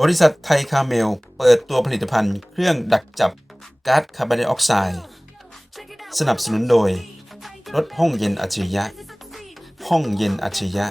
บริษัทไทยคาเมล เปิดตัวผลิตภัณฑ์เครื่องดักจับก๊าซคาร์บอนไดออกไซด์สนับสนุนโดย รถห้องเย็นอัจฉริยะ ห้องเย็นอัจฉริยะ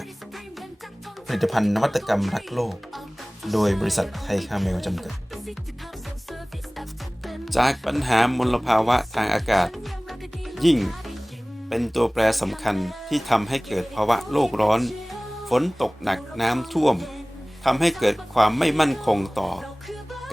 ผลิตภัณฑ์นวัตกรรมรักโลก โดยบริษัทไทยคาเมลจำกัด จากปัญหามลภาวะทางอากาศ ยิ่งเป็นตัวแปรสำคัญที่ทำให้เกิดภาวะโลกร้อน ฝนตกหนักน้ำท่วม ทำให้เกิดความไม่มั่นคงต่อ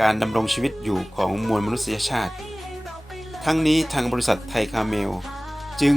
การดำรงชีวิตอยู่ของมวลมนุษยชาติ ทั้งนี้ทางบริษัทไทยคาเมล จึง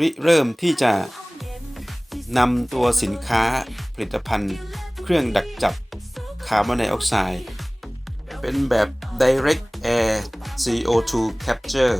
ริเริ่มที่จะนำตัวสินค้าผลิตภัณฑ์ เครื่องดักจับคาร์บอนไดออกไซด์เป็นแบบ Direct Air CO2 Capture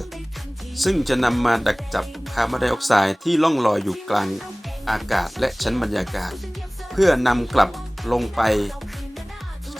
ซึ่งจะนำมาดักจับคาร์บอนไดออกไซด์ที่ล่องลอยอยู่กลางอากาศและชั้นบรรยากาศ เพื่อนำกลับ ลงไป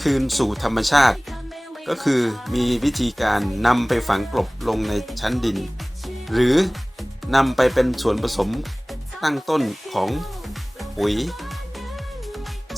คืนสู่ธรรมชาติ ก็คือมีวิธีการนำไปฝังกลบลงในชั้นดิน หรือนำไปเป็นส่วนผสมตั้งต้นของปุ๋ย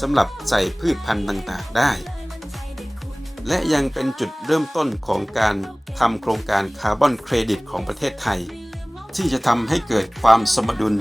สำหรับใส่พืชพันธุ์ต่างๆได้ และยังเป็นจุดเริ่มต้นของการทำโครงการคาร์บอนเครดิตของประเทศไทย ที่จะทำให้เกิดความสมดุล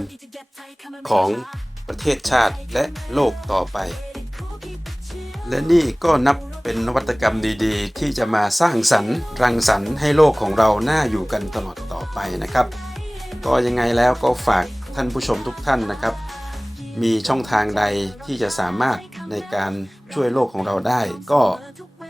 ของประเทศชาติและโลกต่อไป และนี่ก็นับเป็นนวัตกรรมดีๆ ที่จะมาสร้างสรรค์ รังสรรค์ให้โลกของเราน่าอยู่กันตลอดต่อไปนะครับ ก็ยังไงแล้วก็ฝากท่านผู้ชมทุกท่านนะครับ มีช่องทางใดที่จะสามารถในการช่วยโลกของเราได้ ก็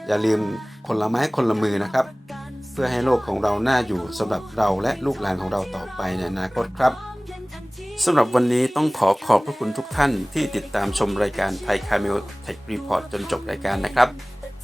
อย่าลืมคนละไม้คนละมือนะครับ เพื่อให้โลกของเราน่าอยู่สำหรับเราและลูกหลานของเราต่อไปในอนาคตครับ สำหรับวันนี้ต้องขอขอบพระคุณทุกท่านที่ติดตามชมรายการไทยคาเมลเทครีพอร์ตจนจบรายการนะครับ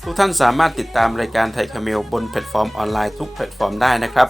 ทุกท่านสามารถติดตามรายการไทยคาเมลบนแพลตฟอร์มออนไลน์ทุกแพลตฟอร์มได้นะครับ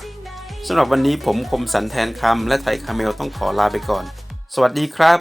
สำหรับวันนี้ผมคมสันแทนคำและไทยคาเมลต้องขอลาไปก่อน สวัสดีครับ